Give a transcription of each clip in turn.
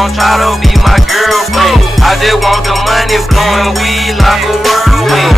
don't try to be my girlfriend. I just want the money blowing weed like a whirlwind.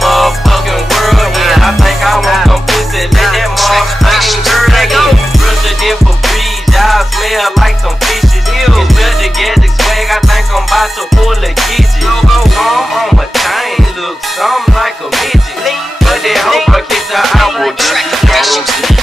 Motherfucking yeah. I think I want some pussy, let that motherfucking girl in. Rusher than for breeze, y'all smell like some fishes. It's the gadget swag, I think I'm to pull a gidget. Some on my chain, look some like a midget. But that hoe I kiss her out with yeah,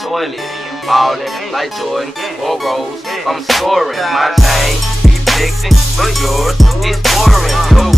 toilet. Ballin' like Jordan or Rose. I'm scoring my chain, be flexing, but yours is boring. Yo,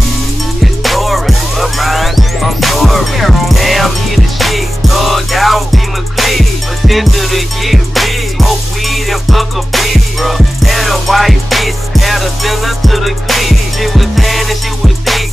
it's boring, but mine, I'm scoring. Damn, he the shit, thugged out, be McClee. Potential to get rich, smoke weed and fuck a bitch, bro. Had a white bitch, had a sinner to the clique. She was tan and she was thick.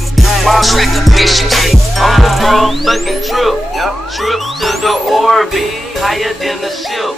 Track officials. I'm the motherfucking trip. Trip to the orbit. Higher than the ship.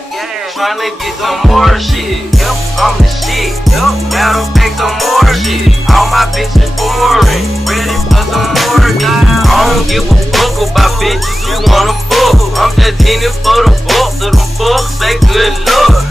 Tryna get some more shit. I'm the shit. Gotta make some more shit. All my bitches boring. Ready for some more dick. I don't give a fuck about bitches who wanna fuck. I'm just in it for the fuck. So the fuck say good luck.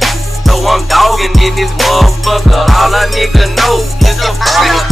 So I'm dogging in this motherfucker. All a nigga know is a fucking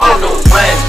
on the one,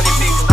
nurse on